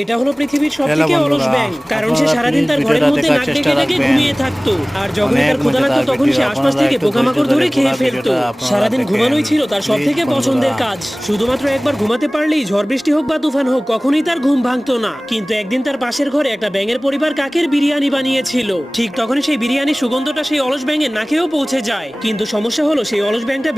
এটা হলো পৃথিবীর সব হ্যালো থেকে অলস বন্ধুরা, ব্যাং কারণ সে সারাদিন তার ঘরের মধ্যে নাক ডেকে ডেকে ঘুমিয়ে থাকতো। আর অনেক তার ক্ষুধা লাগতো তখন সে আশপাশ থেকে পোকামাকড় ধরে খেয়ে ফেলতো। সারাদিন ঘুমানোই ছিল তার সব থেকে পছন্দের কাজ। শুধুমাত্র একবার ঘুমাতে পারলেই ঝড় বৃষ্টি হোক বা তুফান হোক কখনোই তার ঘুম ভাঙতো না। কিন্তু একদিন তার পাশের ঘরে একটা ব্যাঙের পরিবার কাকের বিরিয়ানি বানিয়েছিল। ঠিক তখনই সেই বিরিয়ানি সুগন্ধটা সেই অলস ব্যাঙের নাকেও পৌঁছে যায়। কিন্তু সমস্যা হলো সেই অলস ব্যাংকটা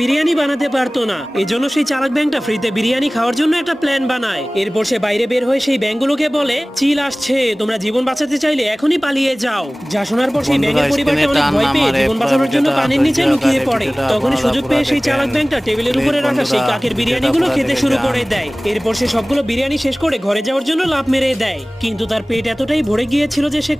বিরিয়ানি বানাতে পারতো না। এজন্য সেই চালাক ব্যাংকটা ফ্রিতে বিরিয়ানি খাওয়ার জন্য একটা প্ল্যান বানায়। এরপর সে বাইরে বের হয়ে সেই ব্যাংকগুলোকে বলে চিল আসছে তোমরা জীবন বাঁচাতে চাইলে এখনই পালিয়ে যাও। যা শোনার পর সেই ব্যাংকের পরিবারটা অনেক ভয় পেয়ে জীবন বাঁচানোর জন্য পানির নিচে লুকিয়ে পড়ে। তখনই সুযোগ পেয়ে সেই চালাক ব্যাংকটা টেবিলের উপরে রাখা সেই কাকের ভিডিওটা বিরিয়ানিগুলো খেতে শুরু করে দেয়। এরপর সে সবগুলো বিরিয়ানি শেষ করে ঘরে যাওয়ার জন্য লাভ মেরে দেয়। কিন্তু তার পেট এতটাই ভরে গিয়েছিল যে সে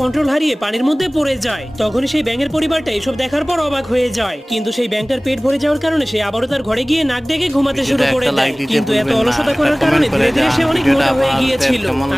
কন্ট্রোল হারিয়ে পানির মধ্যে পড়ে যায়। তখনই সেই ব্যাঙের পরিবারটা এসব দেখার পর অবাক হয়ে যায়। কিন্তু সেই ব্যাংকটার পেট ভরে যাওয়ার কারণে সে আবারও তার ঘরে গিয়ে নাক ডেকে ঘুমাতে শুরু করে দেয়। কিন্তু এত অলসতা করার কারণে ধীরে ধীরে সে অনেক মোটা হয়ে গিয়েছিল।